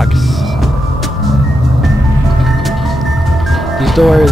unlocks. These doors...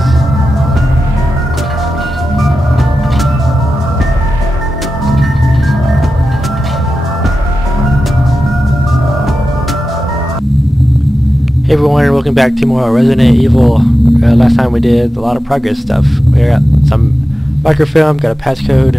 Hey everyone, and welcome back to more Resident Evil. Uh, last time we did a lot of progress stuff. We got some microfilm, got a passcode,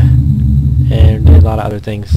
and did a lot of other things.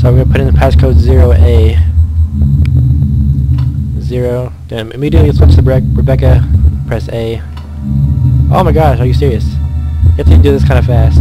So I'm going to put in the passcode 0A. 0. Then immediately switch to Rebecca, press A. Oh my gosh, are you serious? You have to do this kind of fast.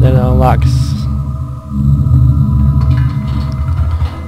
Then it unlocks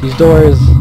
these doors.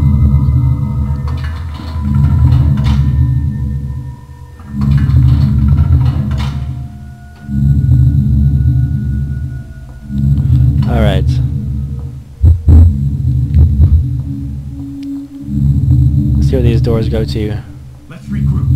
Where go to. Let's regroup.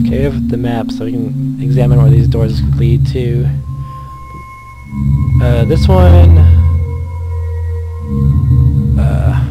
Okay, we have the map so we can examine where these doors lead to. Uh, this one... Uh,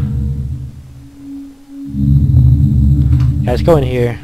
yeah, let's go in here.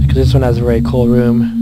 Because this one has a very cool room.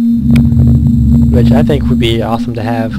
Which I think would be awesome to have.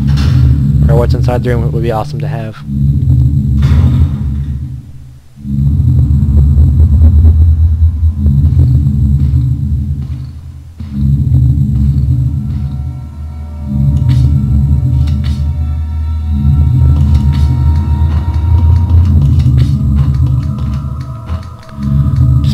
Or what's inside the room would be awesome to have.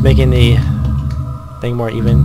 Making the thing more even.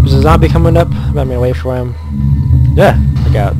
There's a zombie coming up. I'm running away from him. Yeah, look out.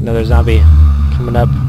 Another zombie coming up.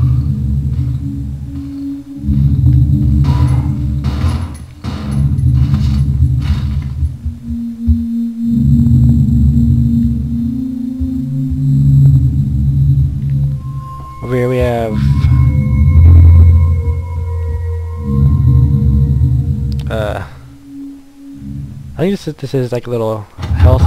Think this is, this is like a little health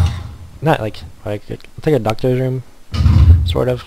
not like like it's like a doctor's room sort of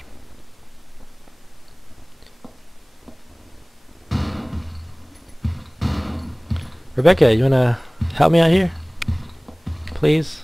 Rebecca you wanna help me out here please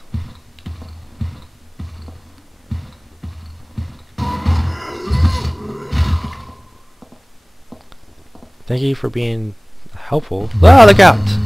Thank you for being helpful. Ah, look out!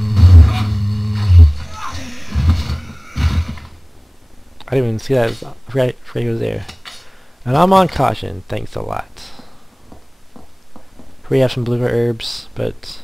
I didn't even see that. Forgot he was there. And I'm on caution. Thanks a lot. We have some blue herbs, but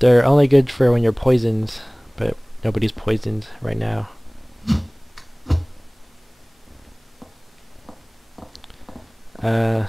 they're only good for when you're poisoned. But nobody's poisoned right now. Uh,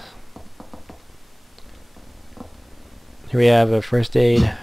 Here we have a first aid.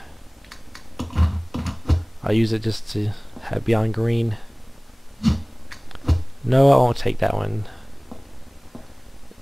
I'll use it just to have beyond green. No, I won't take that one.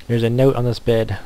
There's a note on this bed.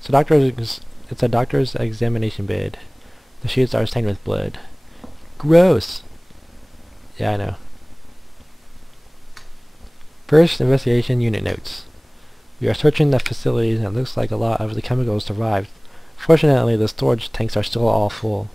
So doctor's, it's a doctor's examination bed. The sheets are stained with blood. Gross. Yeah, I know. First investigation unit notes. We are searching the facilities and it looks like a lot of the chemicals survived. Fortunately, the storage tanks are still all full.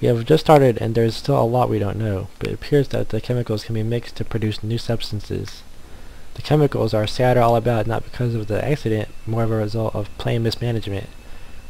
We have just started and there is still a lot we don't know, but it appears that the chemicals can be mixed to produce new substances. The chemicals are scattered all about not because of the accident, more of a result of plain mismanagement.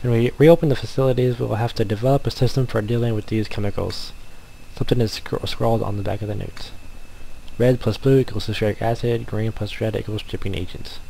When we reopen the facilities, we will have to develop a system for dealing with these chemicals. Something is scr scrawled on the back of the note. Red plus blue equals sulfuric acid, green plus red equals dripping agent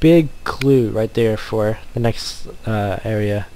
big clue right there for the next uh, area.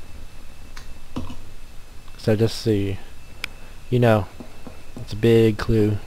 So just so you know, it's a big clue.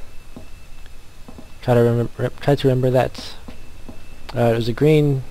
Try to remember, try to remember that. Uh, was a green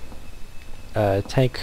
uh, tank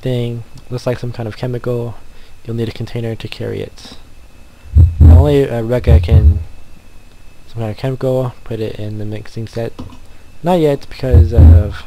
thing. Looks like some kind of chemical. You'll need a container to carry it. Only uh, Rekka can some kind of chemical. Put it in the mixing set. Not yet because of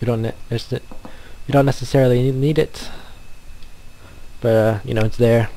You don't you don't necessarily need it, but uh, you know it's there.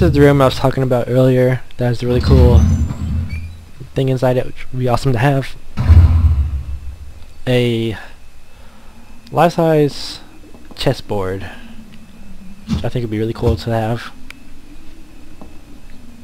This is the room I was talking about earlier. That's a really cool thing inside it, which would be awesome to have. A life-size chessboard, which I think would be really cool to have.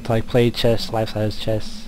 To like play chess, life-size chess.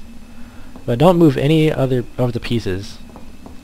But don't move any other of the pieces.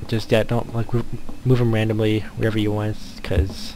Just yeah, don't like move them randomly wherever you want, because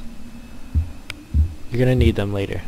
you're gonna need them later.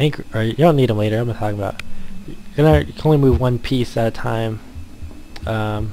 Anchor, or you don't need them later. I'm not talking about. You're gonna you can only move one piece at a time. Um,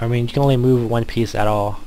I mean, you can only move one piece at all.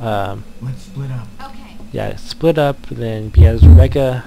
Um, Let's split up. Okay. Yeah, split up. Then because Rebecca,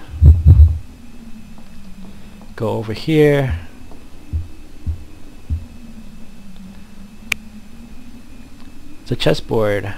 go over here. It's a chessboard.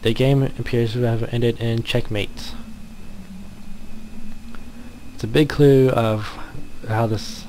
The game appears to have ended in checkmate. A big clue of how this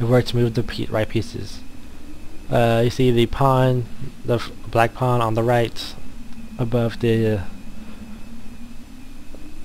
works to move the right pieces. Uh, you see the pawn, the black pawn on the right above the uh,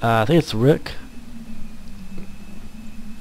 I think it's rook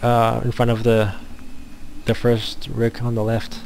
uh, in front of the the first rook on the left.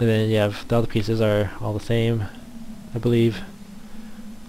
And then you have the other pieces are all the same I believe.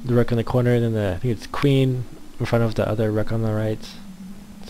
The rook in the corner and then the, I think it's queen in front of the other rook on the right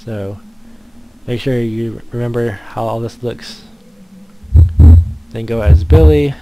so make sure you remember how all this looks. Then go as Billy.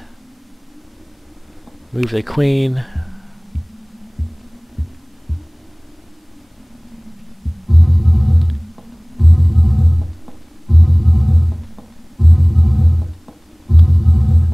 Move the queen.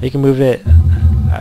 You can move it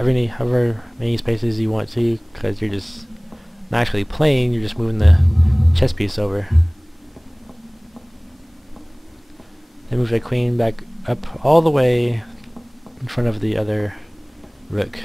many, however many spaces you want to because you're just not actually playing, you're just moving the chess piece over. Then move the queen back up all the way in front of the other rook.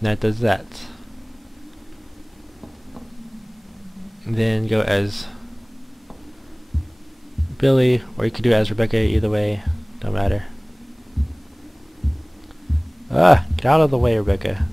That does that. then go as Billy, or you could do as Rebecca, either way, don't matter. Ah, get out of the way, Rebecca.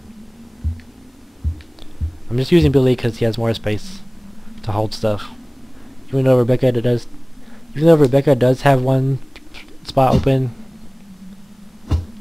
I'm just using Billy because he has more space to hold stuff. Even though Rebecca does, even though Rebecca does have one spot open,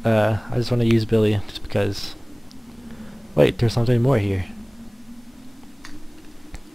uh, I just want to use Billy just because. Wait, there's something more here.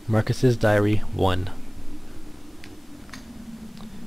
Marcus's Diary 1.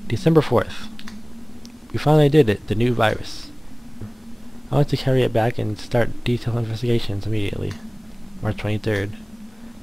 December 4th. We finally did it, the new virus. I want to carry it back and start detailed investigations immediately. March 23rd.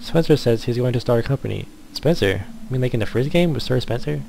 Spencer says he's going to start a company. Spencer? You mean like in the first game with Sir Spencer?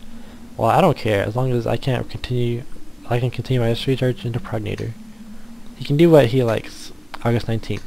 Well, I don't care, as long as I can't continue I can continue my research into Progenitor. He can do what he likes. August 19th.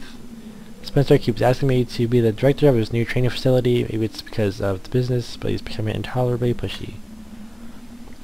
Spencer keeps asking me to be the director of his new training facility. Maybe it's because of the business, but he's becoming intolerably pushy.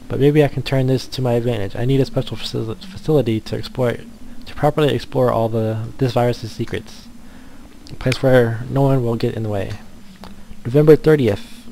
But maybe I can turn this to my advantage. I need a special facility to exploit to properly explore all the this virus's secrets. A place where no one will get in the way. November 30th.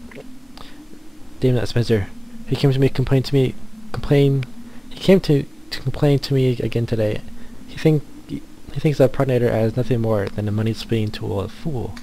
Damon Spencer. He came to me complain to me complain he came to, to complain to me again today. He think he, thinks that Progenitor as nothing more than a money spinning tool of fool.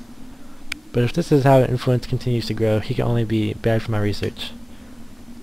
But if this is how influence continues to grow, he can only be bad for my research.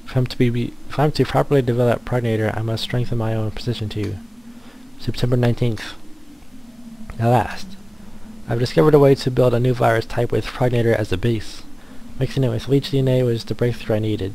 If I'm to be if I'm to properly develop Progenitor, I must strengthen my own position too. September 19th. At last. I've discovered a way to build a new virus type with Progenitor as a base. Mixing it with leech DNA was the breakthrough I needed.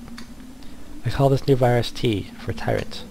I call this new virus T for Tyrant.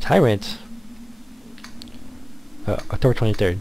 Tyrant? Uh, October 23rd.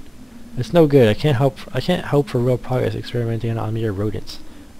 It's no good. I can't hope. I can't hope for real progress experimenting on mere rodents.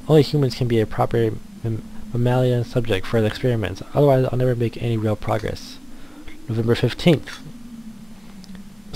Only humans can be a proper mammalian subject for the experiments. Otherwise, I'll never make any real progress. November 15th.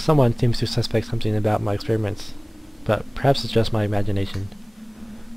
Someone seems to suspect something about my experiments, but perhaps it's just my imagination.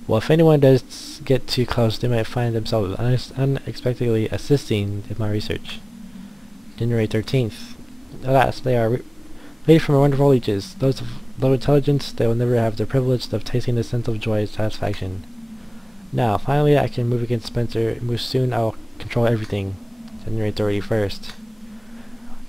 Well, if anyone does get too close, they might find themselves un unexpectedly assisting in my research. January 13th. Alas, they are made from wonderful leeches. Those of low intelligence, they will never have the privilege of tasting the sense of joy and satisfaction. Now, finally, I can move against Spencer. Move soon, I'll control everything. January 31st.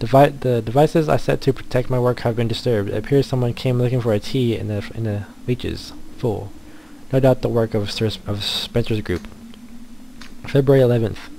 Devi the devices I set to protect my work have been disturbed. It appears someone came looking for a tea in the in the leeches. Full. No doubt the work of, Sir, of Spencer's group. February 11th.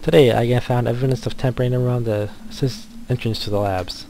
Today, I again found evidence of tampering around the entrance to the labs.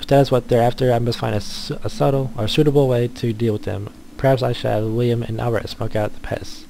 If that is what they're after, I must find a, su a subtle or suitable way to deal with them. Perhaps I should have William and Albert smoke out the pests.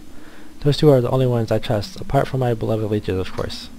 Those two are the only ones I trust, apart from my beloved leeches, of course.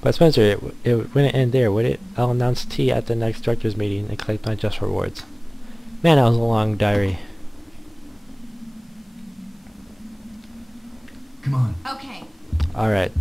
But Spencer, it, it wouldn't end there, would it? I'll announce tea at the next director's meeting and collect my just rewards. Man, that was a long diary. Come on. Okay. Alright.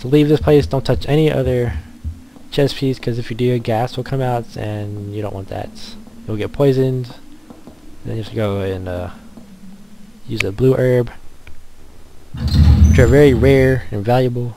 To leave this place, don't touch any other chest piece, because if you do, gas will come out, and you don't want that. You'll get poisoned. Then you have to go and uh, use a blue herb, which are very rare and valuable.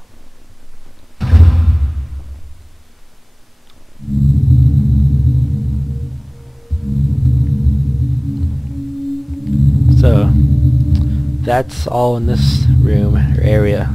That's all in this room, or area,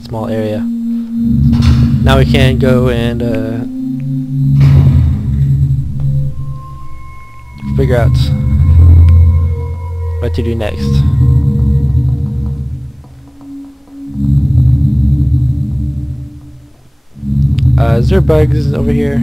small area. Now we can go and uh, figure out what to do next. Uh, is there bugs over here?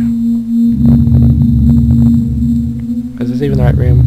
Is this even the right room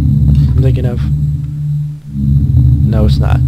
I'm thinking of? No, it's not.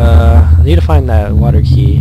Uh, I need to find that water key.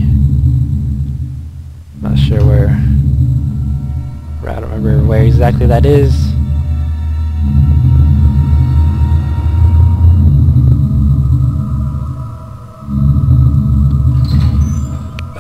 Not sure where. I don't remember where exactly that is.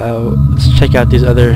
Uh, let's check out these other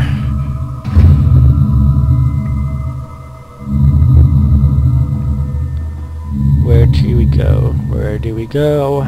Where do we go? Where do we go?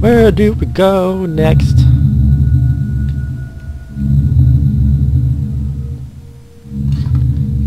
Where do we go next?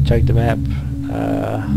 Check the map. Uh,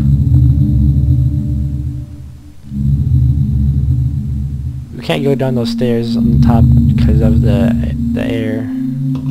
we can't go down those stairs on the top because of the the air.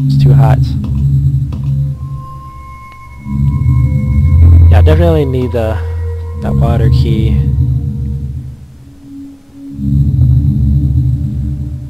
It's too hot. Yeah, definitely need the that water key.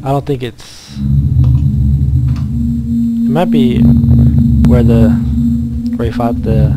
I don't think it's... It might be where the... where he fought the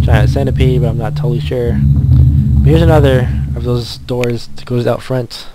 giant centipede, but I'm not totally sure. But here's another of those doors that goes out front.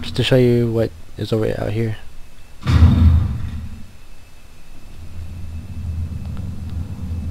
Just to show you what is over out here.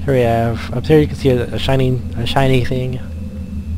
Here we have, up there you can see a, a shining, a shiny thing,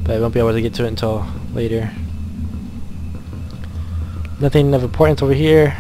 but I won't be able to get to it until later. Nothing of importance over here.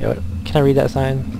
Yeah, can I read that sign?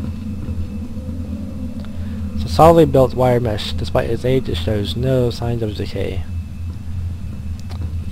It's a solidly built wire mesh. Despite its age, it shows no signs of decay.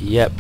Yep.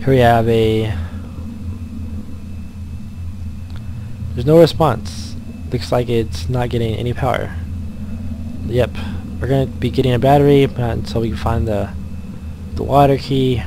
Here we have a There's no response. Looks like it's not getting any power. Yep. We're going to be getting a battery until we find the the water key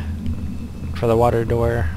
for the water door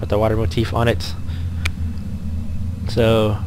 with the water motif on it. So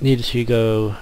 need to go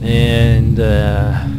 and uh,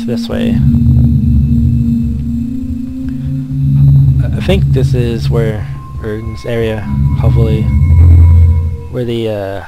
this way. I think this is where, or this area, hopefully, where the uh,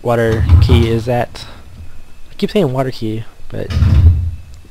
water key is at. I keep saying water key, but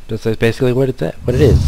this is basically what it's at, what it is.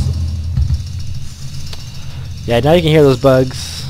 Yeah, now you can hear those bugs.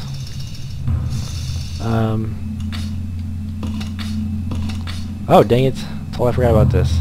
Um, oh, dang it. Totally forgot about this.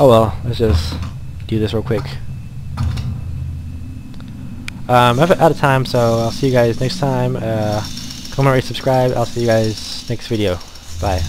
Oh well, let's just do this real quick. Um, I'm out of time, so I'll see you guys next time. Uh, comment, rate, subscribe. I'll see you guys next video. Bye.